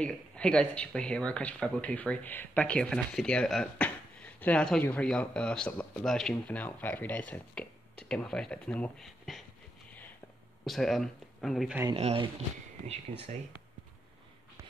Hey, hey guys, it's your boy Hero, Crash 5023, back here with another video. Uh, today I told you already I'll uh, stop live streaming for now for like three days, so get, to get my voice back to normal. also, um, I'm gonna be playing, uh, as you can see,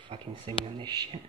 fucking me on this shit.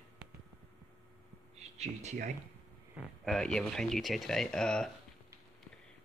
It's GTA. Uh, yeah, we're playing GTA today. Uh,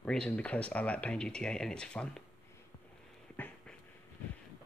reason because I like playing GTA and it's fun.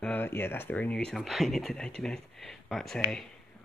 Uh, yeah, that's the only reason I'm playing it today, to be honest. Right, so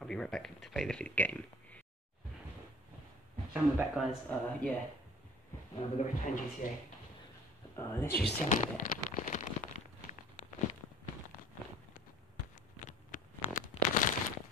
I'll be right back to play the game. And we're back, guys. Uh, yeah, uh, we're going to play GTA. Uh, let's just sing a bit.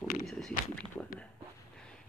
Oh, these the people in there.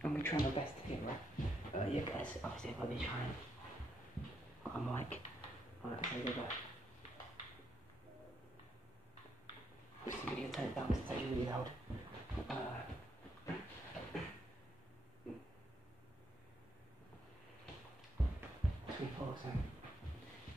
I'm going to try my best to get right. Uh, yeah, guys, obviously I'll be trying. I'm like, alright, so go back. This video turned down because it's actually really loud. Uh,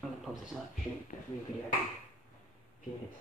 I'm gonna pause this live stream, every video every few minutes.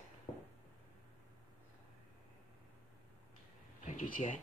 Play GTA.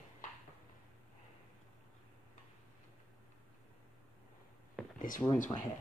This ruins my hair.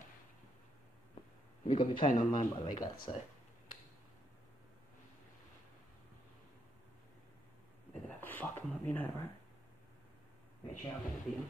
We're gonna be playing online by the way guys, so Fuck him know, right? Sure I'm gonna beat him.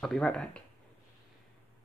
I'll be right back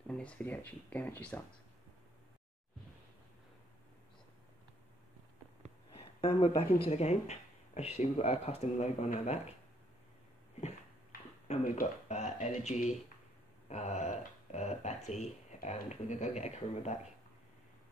when this video actually game actually starts. And we're back into the game. As you see, we've got our custom logo on our back. and we've got uh, energy, uh, uh, Bati, and we're gonna go get a Kuruma back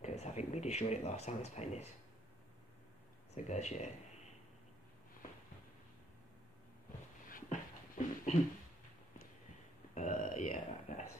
because I think we destroyed it last time I was playing this. Yeah. uh, yeah, guys.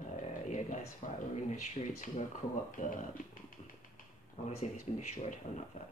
Uh, yeah, guys, right, we're in the streets, we're gonna call up the... I wanna see if it's been destroyed or not first.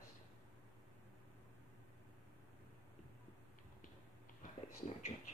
It's no trenches.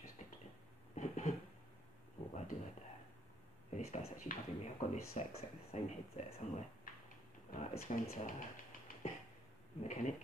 what do I do like that? this guy's actually copying me. I've got this like, same headset somewhere. Uh, it's going to mechanic.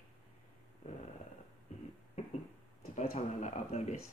Uh, so by the time I like upload this,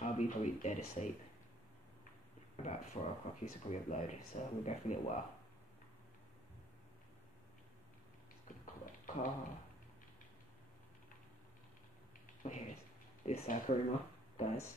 I'll be probably dead asleep. About four o'clock, you should probably upload. So we'll go for a while. Just gonna call car. Oh, here it is. This uh, Kuruma, guys.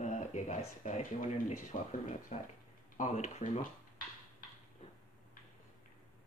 Uh, yeah, guys. Uh, if you're wondering, this is what Kuruma looks like armoured Kuruma.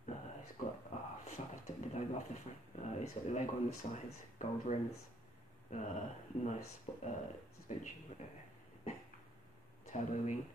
Uh, it's got, oh fuck, I took the logo off the front. Uh, it's got the logo on the sides, gold rims, uh, nice uh, suspension, turbo wing,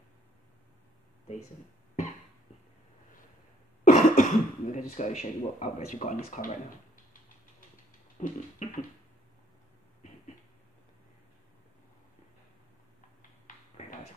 decent. I just got to show you what upgrades we've got in this car right now.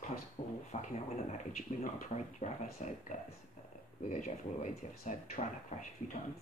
close. Oh, fucking hell, we're not, that, we're not a pro driver, so guys, uh, we're to drive all the way to the other side, trying to crash a few times.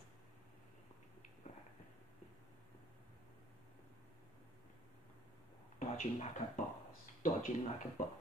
Dodging like a boss, dodging like a boss.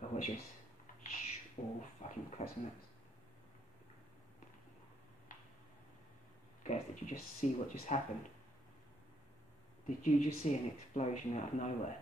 But watch this. all fucking close. Guys, did you just see what just happened? Did you just see an explosion out of nowhere?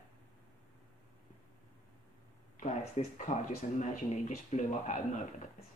Guys, this car just imagine just blew up out of nowhere, guys.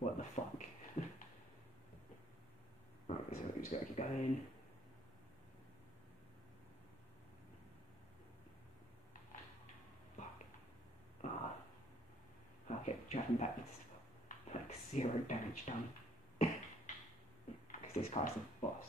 What the fuck? right, so we just gotta keep going. Driving back with like zero damage done. Because this car's the boss.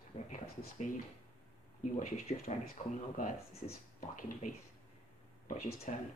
So we're gonna pick up some speed. You watch this drift around this corner, guys. This is fucking beast. Watch his turn.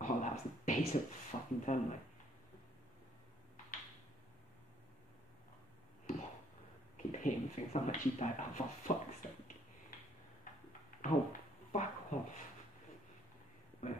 Oh, that was the base of fucking turn, mate. Keep hitting things. I'm actually bad. Oh, for fuck's sake. Oh, fuck off. Wait.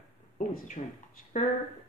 Oh, it's a train. Skirt.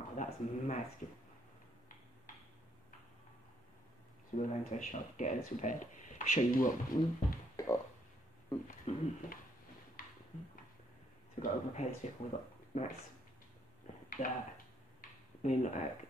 Oh, that's massive. So we're going to a shop, get this repaired, show you what we've got. so we've got to repair this vehicle, we've got Max, that, mean, like,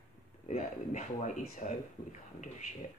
yeah, we're Hawaii, so we can't do shit.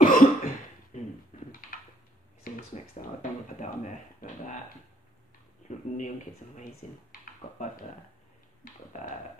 So what's next? I don't want to put that on there, like that. Neon Kid's amazing. Got both of that. Got that.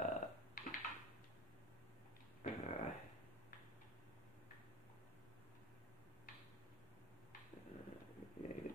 Uh, uh,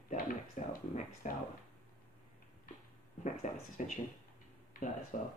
that maxed out, maxed out, maxed out the suspension. That as well.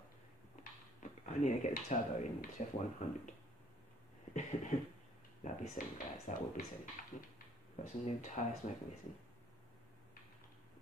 I need to get the turbo in Chef 100. That'd be sick, guys. That would be sick. Got some new tyre smoke missing.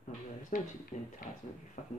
Oh no, there's no tyre smoke. You fucking.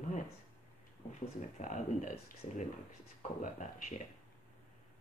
I'm forced to make that out windows because it's cool like that shit.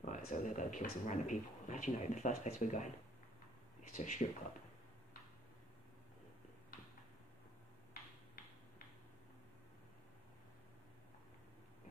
Right, so gonna go kill some random people. Actually, no. The first place we're going is to a strip club.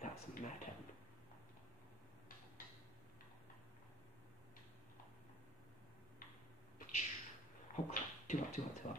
That's a mad town. Oh crap, too hot, too hot, too hot.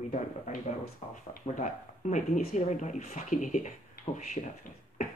We don't, but I was oh fuck. We're like, mate, didn't you see the red light, you fucking idiot? Oh shit, that's guys.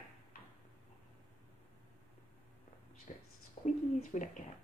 Just go squeeze through that gap.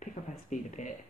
Pick up our speed a bit.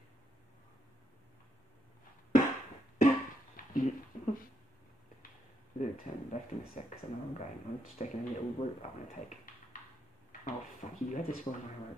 I'm gonna turn left in a sec because I know I'm going. I'm just taking a little route I'm gonna take. Oh fuck you, you had to spoil my.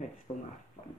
You had to spoil my fun.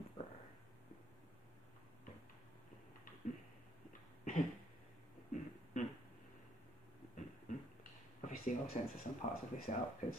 Obviously I'll censor some parts of this out because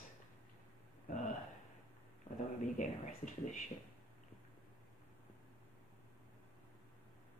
uh, I don't want to be getting arrested for this shit.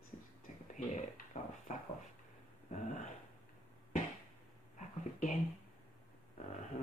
So take a here. Oh, fuck off. Uh, back off again. Uh huh.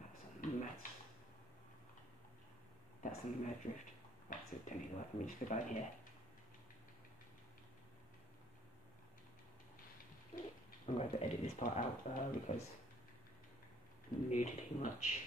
That's a mess. That's a mad drift. That's it. Let me just go back here. I'm to edit this part out uh, because I'm to too much.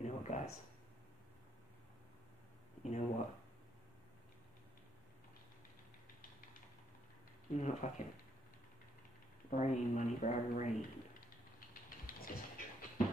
You know what, guys? You know what? You know what, fucking brain money, bro, rain. Let's get some drink.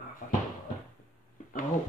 Oh, fucking Lord. Oh.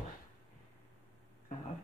Hello.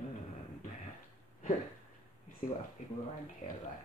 Um, you see what people around here are like.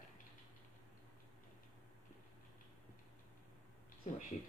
See what she.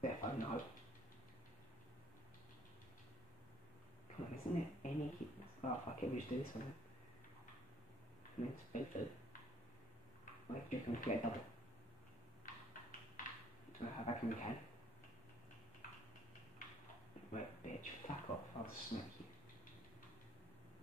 Beth, I know. Come on, isn't there any? Oh fuck it, we should do this one. Food. Like, you can a double. Do I have a can? can? Wait, bitch, fuck off, I'll smack you.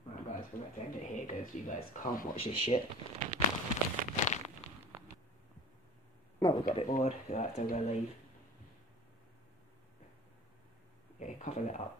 Right, guys, we're about to end it here because you guys can't watch this shit. No, we got a bit bored, so I have to go leave. Yeah, cover that up.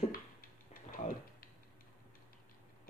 Hug.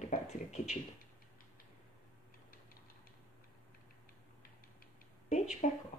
Get back to the kitchen. Back off.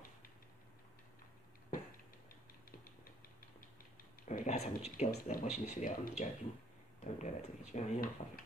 Alright guys, I'm girls that are watching this video, I'm joking. Don't go back to the kitchen. Oh, you know, fuck it.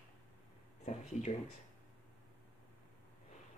Let's have a few drinks.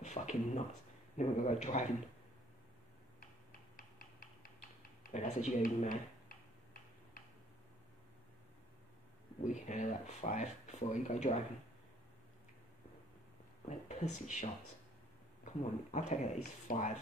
I'm fucking nuts. Then we're gonna go driving. Wait, that's actually gonna be mad. We can have like five before you go driving. Like pussy shots. Come on, I'll take at least five.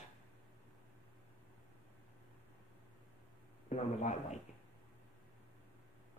And I'm a lightweight.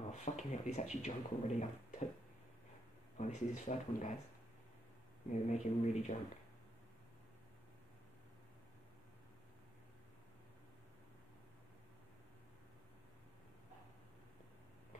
Oh fucking hell, he's actually drunk already. I. Oh, this is his third one, guys. I'm gonna make him really drunk.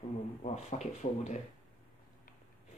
Come on, well, fuck it, do.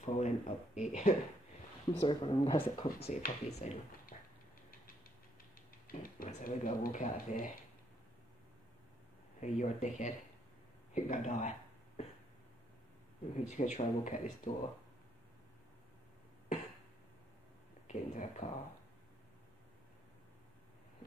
Four then up oh, eight. I'm sorry for them guys that can't see it properly, so. Right, so we're gonna walk out of here hey, you're a dickhead. You're gonna die. I'm just gonna try and walk out this door. Get into a car.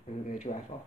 And I'm gonna drive off.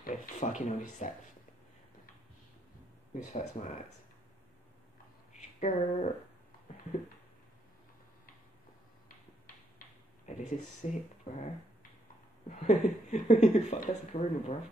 It fucking always sets. This hurts my eyes. Sure. Hey, this is sick, bro. Fuck, that's a corona, bro.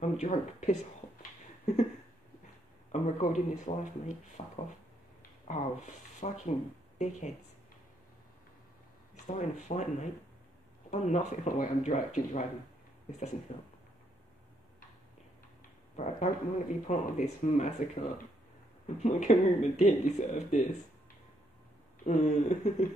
I'm drunk. Piss off. I'm recording this live, mate. Fuck off. Oh, fucking dickheads. Starting a fight, mate. I'm nothing. Oh, wait, I'm driving. driving. This doesn't help. But I don't want to be part of this massacre. My community didn't deserve this. Mm.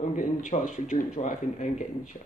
I'm getting charged for drink driving and getting shot.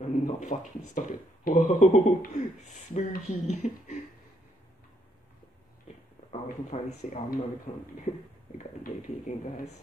I'm not fucking stopping. Whoa, spooky. oh, we can finally see. Oh no, we can't. we got an DP again, guys.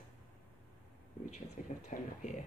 We try to take a turn up here.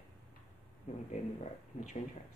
We want to be in the right in the train tracks.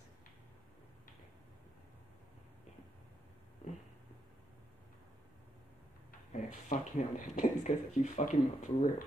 Yeah, fucking hell, this guy's actually fucking up for real.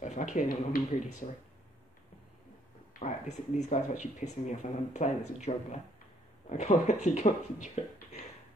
So if I kill anyone, I'm really sorry. Right, this, these guys are actually pissing me off, and I'm playing as a guy. I can't actually concentrate.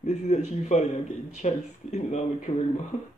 This is actually funny. I'm getting chased in an armored Kuruma.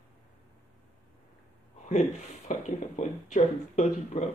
Wait, fucking up my drugs dodgy, bro.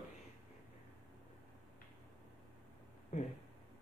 Yeah,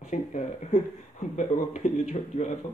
I think uh, I'm better off being a drug driver.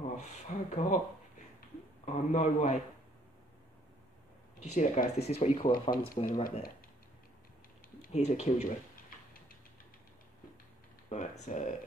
Oh, fuck off. Oh, no way. Did you see that, guys? This is what you call a fun spoiler right there. Here's a killjoy. Alright, so...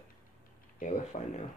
Yeah, we're fine now.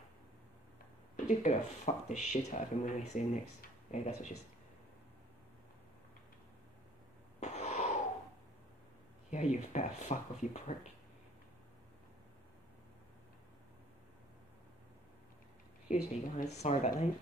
We're just gonna fuck the shit out of him when we see him next. Yeah, that's what she's... Yeah, you better fuck off, you prick. Excuse me, guys. Sorry about that.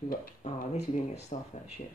We got. Oh, at least we didn't get stuff that shit.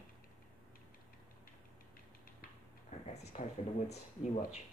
Alright, guys, let's go for the woods. You watch.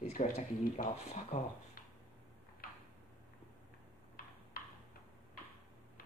These guys take a you. Oh, fuck off.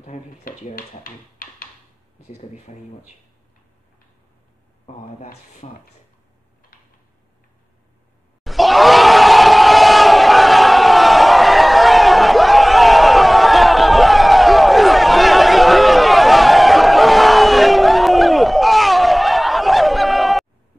I don't think he's actually gonna attack me. This is gonna be funny. You watch. Oh, that's fucked.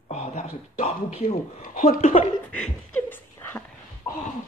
Oh, that was a double kill. Oh, died. Did you see that? Oh,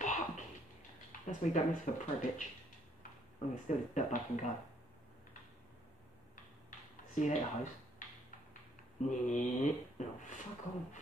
fuck. Let's make that miss for pro bitch. I'm gonna steal this dirt back and go. See you later. Nah. No, fuck off.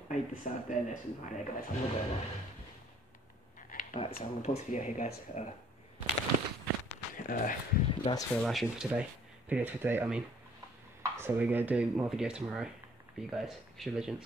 I hate the sound there lesson right there, guys. I'm gonna go. Alright, so I'm gonna pause the video here, guys. Uh, uh, that's for the last stream for today. Video for today, I mean. So we're gonna do more videos tomorrow for you guys, Future Legends.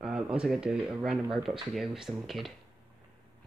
Um, also gonna do a random Roblox video with some kid.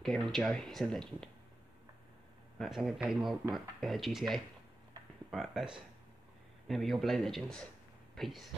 Gamer Joe, he's a legend. Alright, so I'm gonna play more my, uh, GTA. Alright, guys. Remember, your Blade Legends. Peace.